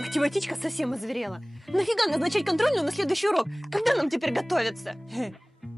Математичка совсем озверела. Нафига назначать контрольную на следующий урок? Когда нам теперь готовиться? Хе,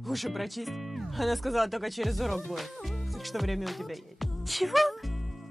уши прочисть. Она сказала, только через урок будет. Так что время у тебя есть. Чего?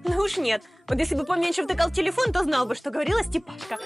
Ну уж нет. Вот если бы поменьше втыкал телефон, то знал бы, что говорила Степашка.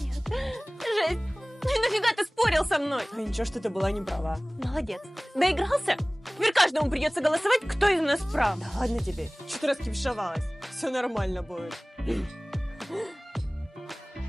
Нет. Жесть. Ну нафига ты спорил со мной? А ничего, что ты была не права. Молодец. Доигрался? Теперь каждому придется голосовать, кто из нас прав. Да ладно тебе. Что ты раскипшевалась? Все нормально будет.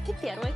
Ты первый.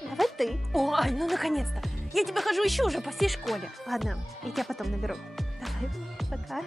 Давай ты. О, Ань, ну наконец-то. Я тебя хожу ищу уже по всей школе. Ладно, я тебя потом наберу. Давай, пока.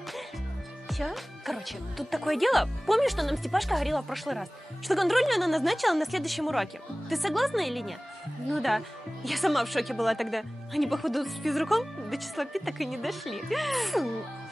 Все? Короче, тут такое дело. Помнишь, что нам Степашка говорила в прошлый раз? Что контрольную она назначила на следующем уроке. Ты согласна или нет? Ну да. Я сама в шоке была тогда. Они, походу, с физруком до числа пи так и не дошли.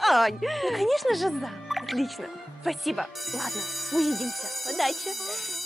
Ань, ну конечно же за. Отлично. Спасибо. Ладно, увидимся. Удачи.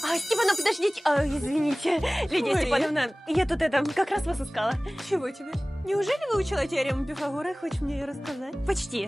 А, Степана, подождите. А, извините, Лидия Мария. Степановна, я тут это, как раз вас искала. Чего тебе? Неужели выучила теорему Пифагора и хочешь мне ее рассказать? Почти.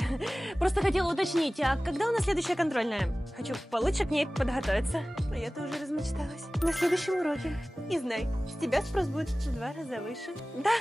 Просто хотела уточнить, а когда у нас следующая контрольная? Хочу получше к ней подготовиться. А я тоже размечталась. На следующем уроке. И знай, с тебя спрос будет в два раза выше. Да.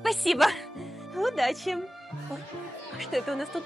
Спасибо. Удачи. А что это у нас тут?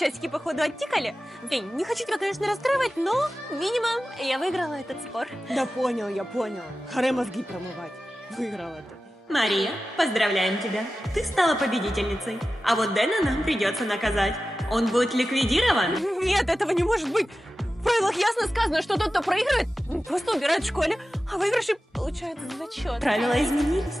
Часики, походу, оттикали? Блин, не хочу тебя, конечно, расстраивать, но, видимо, я выиграла этот спор. Да понял, я понял. Харе мозги промывать. Выиграла ты. Мария, поздравляем тебя. Ты стала победительницей. А вот Дэна нам придется наказать. Он будет ликвидирован. Нет, этого не может быть. В правилах ясно сказано, что тот, кто проигрывает, просто убирает в школе, а выигравший получает зачет. Правила изменились.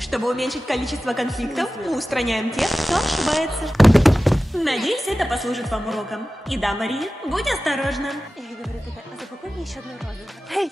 Чтобы уменьшить количество конфликтов, мы устраняем тех, кто ошибается. Надеюсь, это послужит вам уроком. И да, Мария, будь осторожна. Я говорю такая, а запакуй мне еще одну розу. Эй,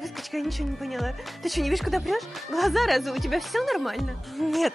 выскочка, я ничего не поняла. Ты что, не видишь, куда прешь? Глаза разве у тебя все нормально? Нет,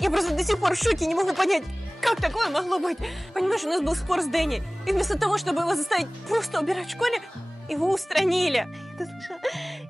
я просто до сих пор в шоке, не могу понять, как такое могло быть. Понимаешь, у нас был спор с Дэнни, и вместо того, чтобы его заставить просто убирать в школе, его устранили. Ты слышала?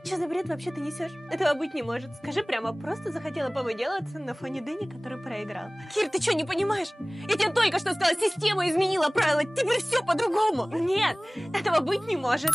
Что за бред вообще ты несешь? Этого быть не может. Скажи прямо, просто захотела повыделаться на фоне Дэнни, который проиграл. Кир, ты что, не понимаешь? Я тебе только что сказала, система изменила правила, теперь все по-другому. Нет, этого быть не может.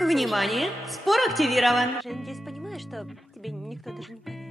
Внимание, спор активирован. Я надеюсь, понимаешь, что тебе никто даже не поверит.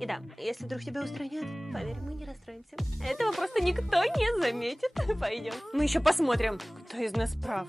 И да, если вдруг тебя устранят, поверь, мы не расстроимся. Этого просто никто не заметит. Пойдем. Мы еще посмотрим, кто из нас прав.